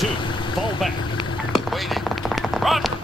Two, fall back. Waiting. Roger.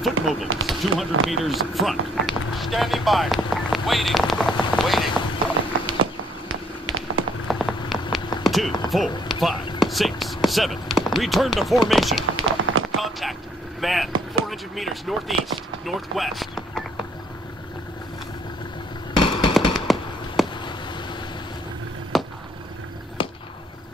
Foot mobiles, 200 meters front. Standing by. Waiting. Waiting. Two, four, five, six, seven. Return to formation. Contact. Man, 400 meters northeast, northwest.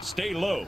Stay low.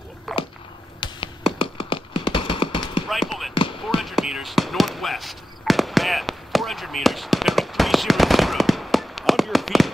Rifleman, 400 meters northwest. Man, 400 meters, bearing 300. On your feet.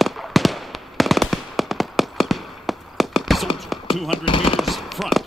Soldier, 200 meters front.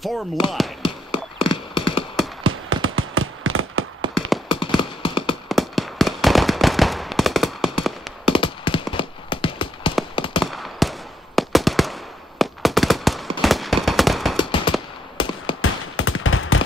Form line.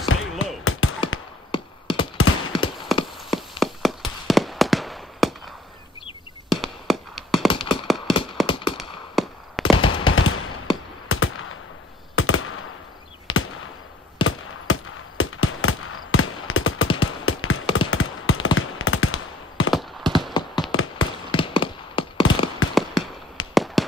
Stay low.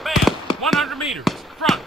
Man, 100 meters, front.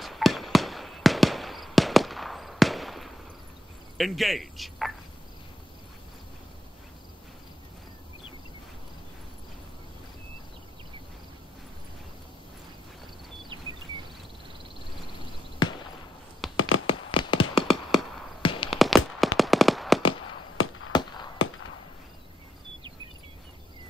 Engage.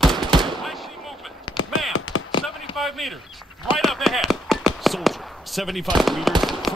I see movement. Man, 75 meters, right up ahead. Soldier, 75 meters front.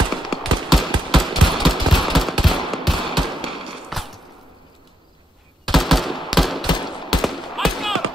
I got him.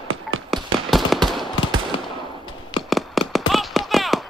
Hostile down.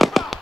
Move out.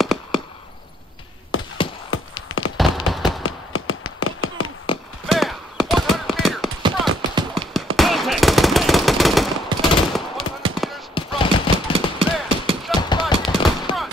Man, 100 meters. Front. Contact! 100 meters. Front. Man, 75 meters. Front.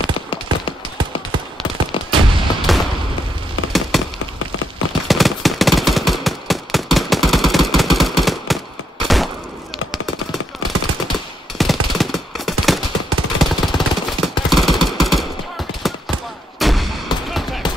Contact!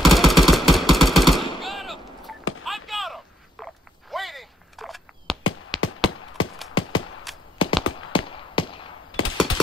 Got him. I got him. Waiting.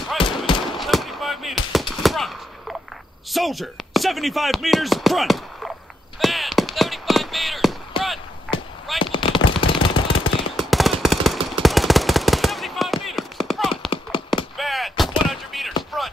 Rifleman, 75 meters, front. Soldier, 75 meters front. Man, 75 meters, front. Rifleman, 75 meters, front. 75 meters, front. Man, 100 meters, front.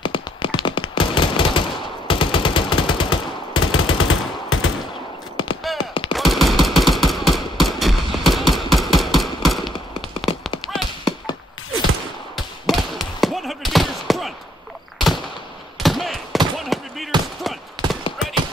Man, Ready. 100 meters front. Man, 100 meters front. Ready.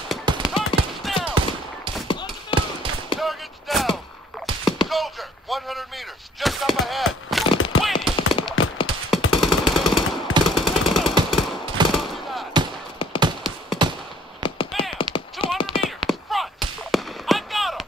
Targets down. On the move. Targets down. Soldier, 100 meters. Just up ahead. Waiting. Copy that. Man, 200 meters, front. I got him.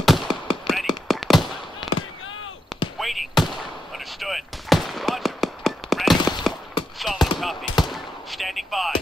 Ready. Waiting. Understood. Roger. Ready. Solid copy. Standing by.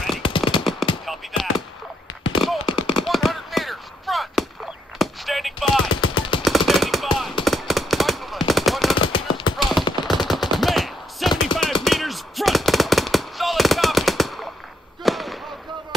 Ready. Copy that. Soldier, 100 meters. Front. Standing by. Standing by. Rifleman, 100 meters. Front. Man, 75 meters front. Solid copy. Go. I'll cover.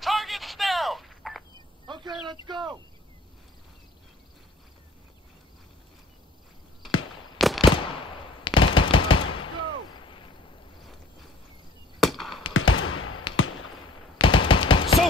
Targets down. Okay, let's go. Go.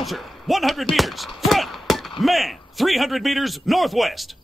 Soldier, 100 meters front. Man, 300 meters northwest.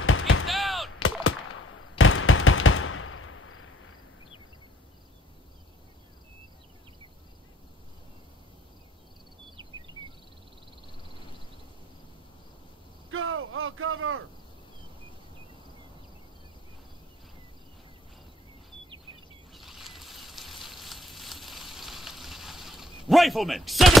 Rifleman, 70.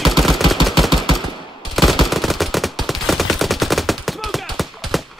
Smoke out.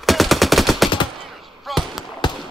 meters, front!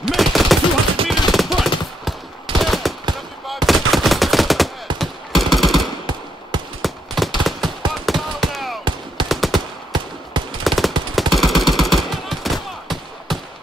Man, 200 meters front. 75 meters, ahead! One down now!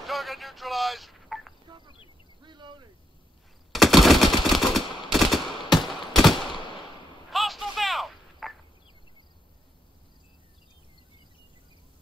Target neutralized! Cover me! Reloading! Hostile down!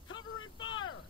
Covering fire.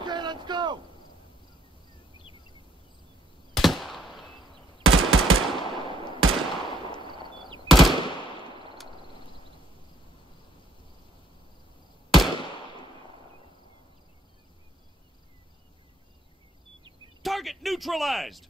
Okay, let's go! Target neutralized.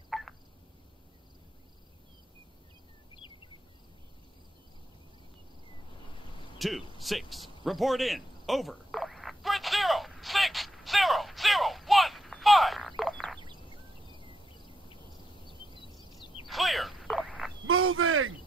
Two, six. Report in. Over. Grid zero, six, zero, zero, one, five. Clear. Moving!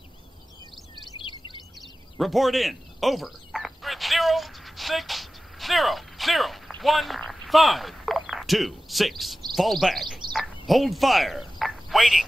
Report in. Over. Grid zero, six, zero, zero, one, five. Two, six. Fall back. Hold fire. Waiting.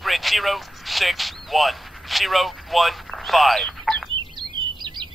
Grid zero, six, one, zero, one, five.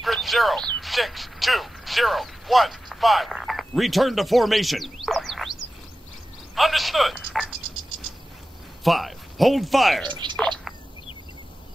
Grid zero, six, two, zero, one, five. Return to formation. Understood. Five. Hold fire.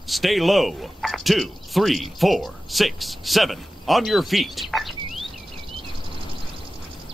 Stay low. Two, three, four, six, seven. On your feet.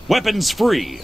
Weapons free.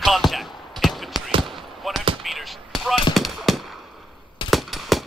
Contact. Infantry. 100 meters. Front.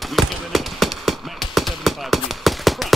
We've got an enemy. Max 75 meters. Front.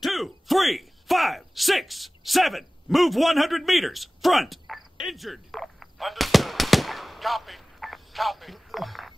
Two, three, five, six, seven. Move 100 meters. Front. Injured. Understood. Copy. Copy.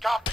Copy.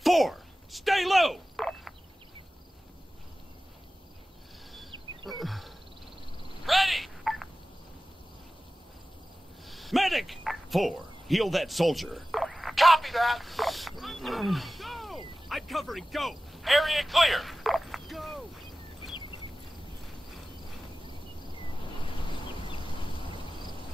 Four. Stay low. Ready. Medic. Four. Heal that soldier. Copy that! Go. I'm covering. Go. Area clear. Go!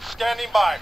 Standing by.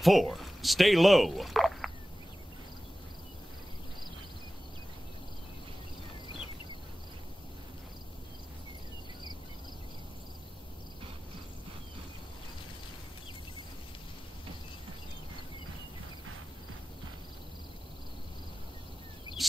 Four. Stay low.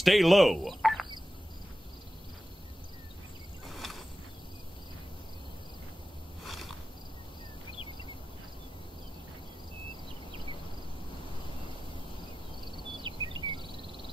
Stay low.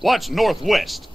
Watch northwest.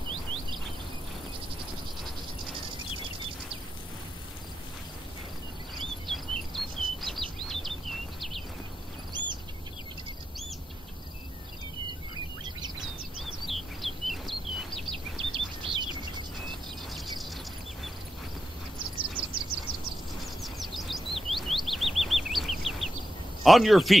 On your feet.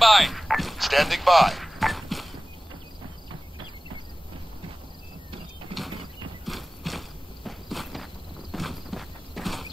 By. Standing by.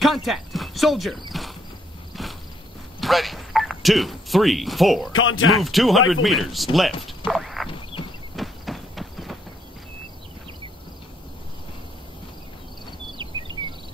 Contact! Soldier! Ready. Two, three, four. Contact. Move 200 Rifleman. meters left.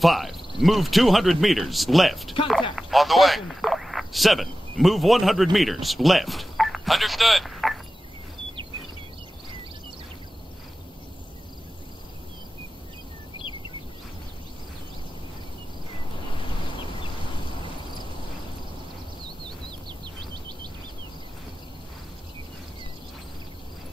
Five. Move 200 meters left. Contact! On the way. Seven. Move 100 meters left. Understood.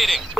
Waiting.